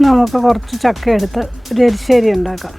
നമുക്ക് കുറച്ച് ചക്ക എടുത്ത് ഒരു എരിശ്ശേരി ഉണ്ടാക്കാം.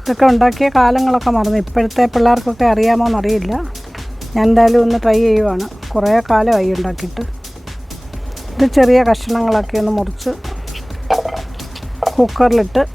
ഇതൊക്കെ ഉണ്ടാക്കിയ കാലങ്ങളൊക്കെ മറന്നു. ഇപ്പോഴത്തെ പിള്ളേർക്കൊക്കെ അറിയാമോ എന്നറിയില്ല. ഞാൻ എന്തായാലും ഒന്ന് ട്രൈ ചെയ്യുവാണ്. കുറേ കാലമായി ഉണ്ടാക്കിയിട്ട്. ഇത് ചെറിയ കഷ്ണങ്ങളൊക്കെ ഒന്ന് മുറിച്ച് കുക്കറിലിട്ട്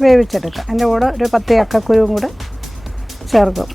വേവിച്ചെടുക്കാം. അതിന്റെ കൂടെ ഒരു പത്ത് ചക്കക്കുരുവും കൂടെ ചേർക്കും.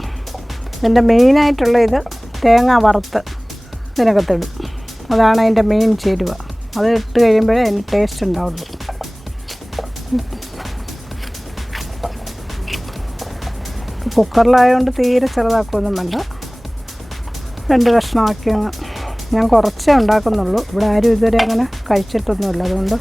ഇതിന്റെ മെയിനായിട്ടുള്ള ഇത് തേങ്ങ വറുത്ത് ഇതിനകത്തിടും. അതാണ് അതിന്റെ മെയിൻ ചേരുവ. അത് ഇട്ട് കഴിയുമ്പോഴേ അതിന്റെ ടേസ്റ്റ് ഉണ്ടാവുള്ളൂ. കുക്കറിലായതുകൊണ്ട് തീരെ ചെറുതാക്കുകയൊന്നും വേണ്ട രണ്ട് കഷ്ണമാക്കി ഞാൻ കുറച്ചേ ഉണ്ടാക്കുന്നുള്ളൂ. ഇവിടെ ആരും ഇതുവരെ അങ്ങനെ കഴിച്ചിട്ടൊന്നുമില്ല. അതുകൊണ്ട്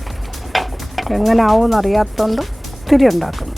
എങ്ങനെ ആവും അറിയാത്തതുകൊണ്ട് ഒത്തിരി ഉണ്ടാക്കുന്നു.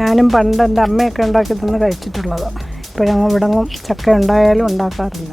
ഞാനും പണ്ട് എന്റെ അമ്മയൊക്കെ ഉണ്ടാക്കി തന്ന് കഴിച്ചിട്ടുള്ളതാണ് ഇപ്പോഴങ്ങും ഇവിടെങ്ങും ചക്ക ഉണ്ടായാലും ഉണ്ടാക്കാറില്ല.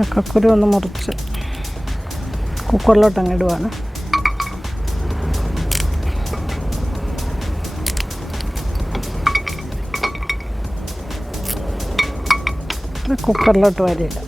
ചക്കക്കുരു ഒന്ന് മുറിച്ച് കുക്കറിലോട്ട് അങ്ങ് ഇടുവാണ് കുക്കറിലോട്ട് വരിയിടാം.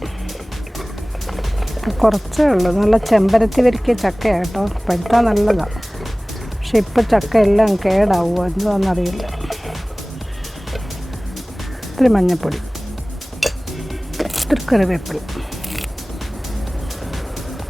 കുറച്ചേ ഉള്ളൂ. നല്ല ചെമ്പരത്തി വരിക്കിയ ചക്കയാണ് കേട്ടോ. പഴുത്താൽ നല്ലതാണ് പക്ഷെ ഇപ്പം ചക്ക എല്ലാം കേടാവുമോ എന്താണെന്നറിയില്ല ഇത്തിരി മഞ്ഞൾപ്പൊടി ഇത്തിരി കറിവേപ്പില.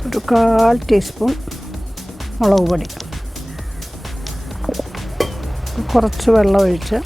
ഒരു കാൽ ടീസ്പൂൺ മുളക് പൊടി. കുറച്ച് വെള്ളം ഒഴിച്ച്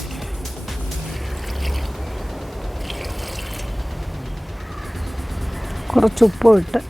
കുറച്ച് ഉപ്പും ഇട്ട്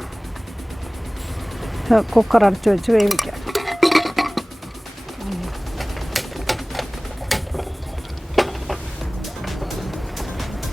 കുക്കർ അടച്ച് വെച്ച് വേവിക്കാം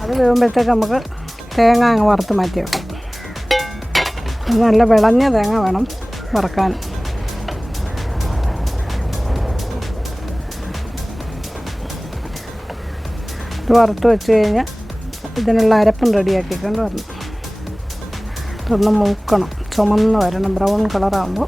അത് വേകുമ്പോഴത്തേക്ക് നമുക്ക് തേങ്ങ അങ്ങ് വറുത്ത് മാറ്റി വെക്കാം അത് നല്ല വിളഞ്ഞ തേങ്ങ വേണം വറക്കാൻ. ഇത് വറുത്ത് വെച്ച് കഴിഞ്ഞാൽ ഇതിനുള്ള അരപ്പും റെഡിയാക്കിക്കൊണ്ട് വരണം ഇതൊന്ന് മൂക്കണം. ചുമന്ന് വരണം. ബ്രൗൺ കളറാകുമ്പോൾ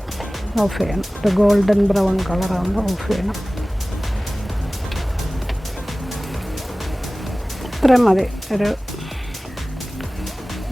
ഓഫ് ചെയ്യണം. ഒരു ഗോൾഡൻ ബ്രൗൺ കളറാകുമ്പോൾ ഓഫ് ചെയ്യണം. ഇത്രയും മതി. ഒരു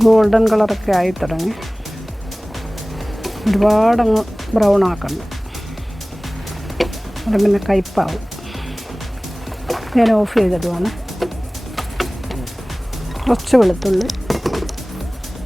ഗോൾഡൻ കളറൊക്കെ ആയി തുടങ്ങി. ഒരുപാടങ്ങ് ബ്രൗൺ ആക്കണം അത് പിന്നെ കയ്പാവും ഞാൻ ഓഫ് ചെയ്തിടുവാണ് കുറച്ച് വെളുത്തുള്ളി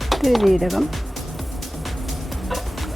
ഇത്തിരി ജീരകം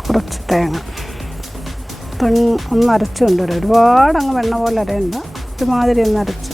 കുറച്ച് തേങ്ങ. ഒന്ന് അരച്ച് കൊണ്ടുവരും. ഒരുപാട് അങ്ങ് വെണ്ണ പോലെ അരയണ്ട. ഒരുമാതിരി ഒന്ന് അരച്ച്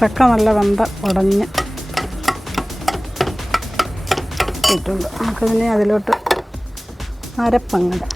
ചക്ക നല്ല വെന്ത ഉടഞ്ഞ് ഇട്ടുണ്ട് പിന്നെ അതിലോട്ട് അരപ്പങ്ങിടാം.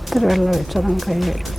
ഇത്തിരി വെള്ളം ഒഴിച്ചതും കൈ കഴുകും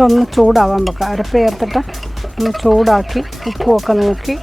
ഇതൊന്ന് ചൂടാവാൻ വെക്കാം. അരപ്പ് ചേർത്തിട്ട് ഒന്ന് ചൂടാക്കി ഉപ്പുമൊക്കെ നോക്കി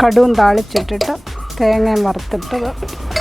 കടുവും താളിച്ചിട്ടിട്ട് തേങ്ങയും വറുത്തിട്ട്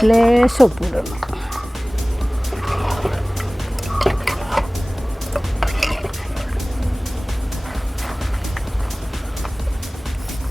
ലേശം ഉപ്പ് ഉപ്പിടണം.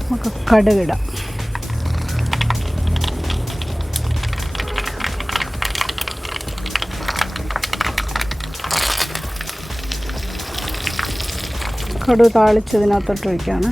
നമുക്ക് കടുകിടാം. കടുക് താളിച്ചതിനകത്തോട്ട് ഒഴിക്കുകയാണ്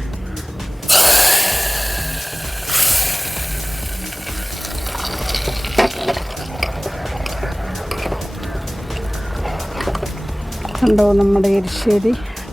കണ്ടോ നമ്മുടെ എരിശ്ശേരി?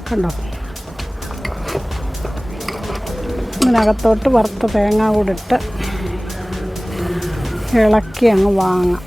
കണ്ടോ? ഇതിനകത്തോട്ട് വറുത്ത തേങ്ങ കൂടിട്ട് ഇളക്കി അങ്ങ് വാങ്ങാം.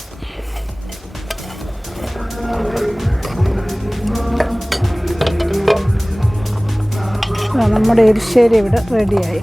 നമ്മുടെ എരിശ്ശേരി ഇവിടെ റെഡിയായി.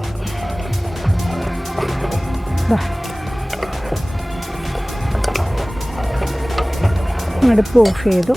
അടുപ്പ് ഓഫ് ചെയ്തു.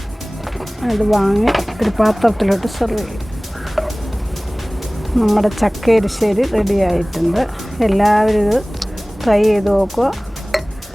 അത് വാങ്ങി ഒരു പാത്രത്തിലോട്ട് സെർവ് ചെയ്തു. നമ്മുടെ ചക്ക എരിശ്ശേരി റെഡിയായിട്ടുണ്ട് എല്ലാവരും ഇത് ട്രൈ ചെയ്ത് നോക്കുക.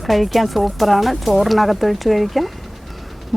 കഴിക്കാൻ സൂപ്പറാണ് ചോറിനകത്തൊഴിച്ച് കഴിക്കാം.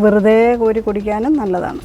വെറുതെ കോരി കുടിക്കാനും നല്ലതാണ്.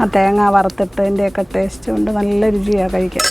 ആ തേങ്ങ വറുത്തിട്ടതിന്റെയൊക്കെ ടേസ്റ്റ് കൊണ്ട് നല്ല രുചിയാണ് കഴിക്കാൻ.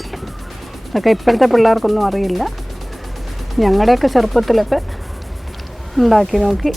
അതൊക്കെ ഇപ്പോഴത്തെ പിള്ളേർക്കൊന്നും അറിയില്ല. ഞങ്ങളുടെയൊക്കെ ചെറുപ്പത്തിലൊക്കെ ഉണ്ടാക്കി നോക്കി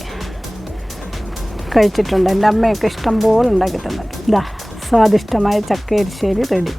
കഴിച്ചിട്ടുണ്ട്. എന്റെ അമ്മയൊക്കെ ഇഷ്ടം പോലെ ഉണ്ടാക്കി തന്നിട്ടുണ്ട്. ഇതാ സ്വാദിഷ്ടമായ ചക്ക എരിശ്ശേരി റെഡി.